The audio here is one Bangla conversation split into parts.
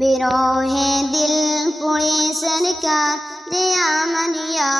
بروح دل پوری سرکار دیا من یا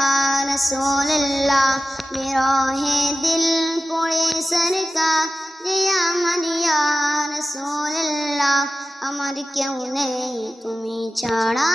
رسول اللہ بروح دل پوری سرکار دیا من یا رسول اللہ امر کیوں نہیں تمہیں چھاڑا؟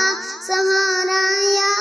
سہارا یا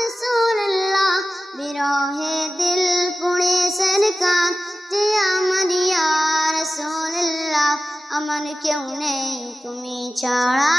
رسول اللہ بروح دل پوری سرکار কেউ নেই তুমি ছাড়া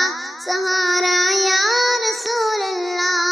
সাহারা ইয়া রসুল্লাহ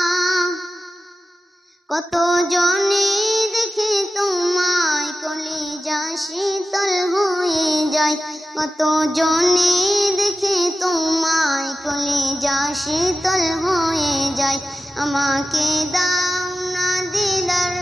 কত জনে দেখে তোমায় কলি যা শীতল হয়ে যায় কত জনে দেখে তোমায় কলি যা শীতল হয়ে যায় আমাকে দাও না দিদার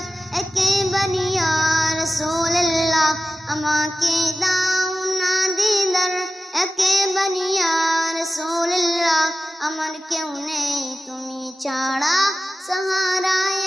একেবারে ইয়া রাসূলুল্লাহ আমাকে দাও আমার কেউ নেই তুমি ছাড়া সাহারায়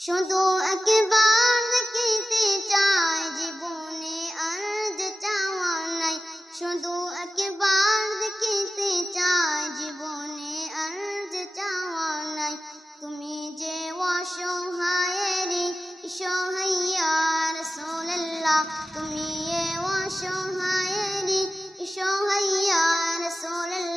শুধু একবার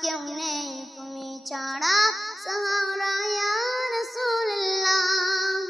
کیوں نہیں تمہیں چاڑا؟ سہارا یا رسول اللہ۔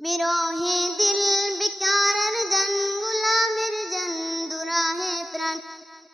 بروہ دل بکارر جن گلا مر جن دراہ پران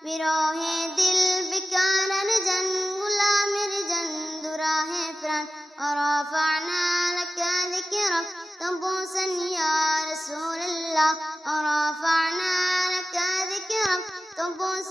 بروہ دل بکارر جن گلا مر جن دراہ پران اور آفعنا لکا ذکرک تبوسن یا رسول اللہ۔ اور آفعنا لکا ذکرک تبوسن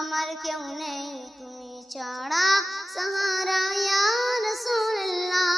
আমার কেউ নেই তুমি ছাড়া সাহারা ইয়া রাসূলুল্লাহ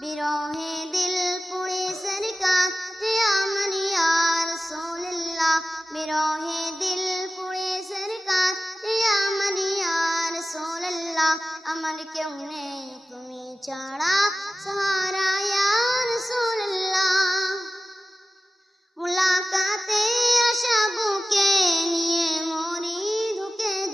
বিরহে দিল পুড়ে সরকার যে আমার ইয়া রাসূলুল্লাহ বিরহে দিল পুড়ে সরকার যে আমার ইয়া রাসূলুল্লাহ আমার কেউ নেই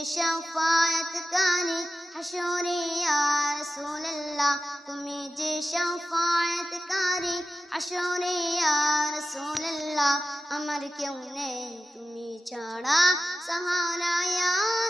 তুমি যে শাফায়াতকারী হাসরে রাসূলুল্লাহ। তুমি যে শাফায়াতকারী হাসরে ইয়া রাসূলুল্লাহ। আমার কেউ নেই, তুমি ছাড়া সাহারা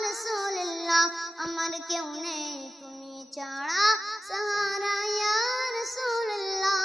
রাসূলুল্লাহ। আমার কেউ নেই, তুমি ছাড়া সাহারা রাসূলুল্লাহ।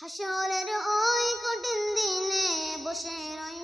হাসরের ওই কঠিন দিনে বসে রই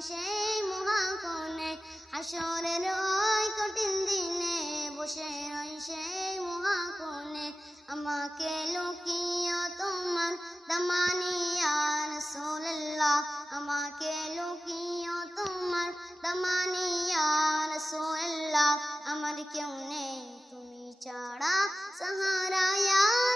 হাসরের ওই কঠিন দিনে, বসে রই সেই মহাকনে আমাকে লুকিয়ে তোমার দামানি আর রাসূলুল্লাহ, আমাকে লুকিয়ে তোমার দামানি আর রাসূলুল্লাহ। আমার কেউ নেই, তুমি ছাড়া সাহারা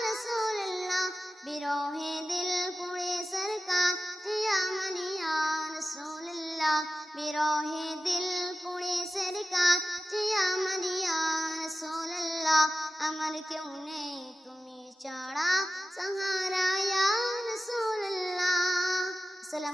রাসূলুল্লাহ। বিরহে